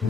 Ron!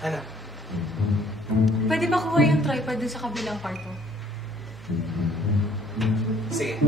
Ano? Pwede ba kuha yung tripod dun sa kabilang kwarto? Sige.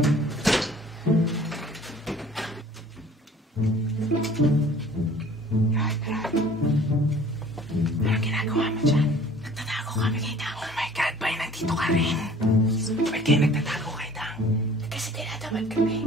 Ron, Ron. Ano ginagawa mo dyan? Nagtatago kami kay Oh my God, bay, nandito ka rin. Ba't nagtatago kay Dang? Tinatamad kami.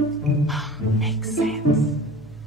Ah, makes sense.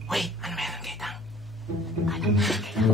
Wait, ano meron kay Dang? Ano meron kay Dang?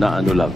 na ano lang.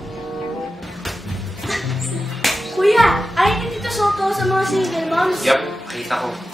Kuya, ay na Soto sa mga single moms. Yup, makita ko.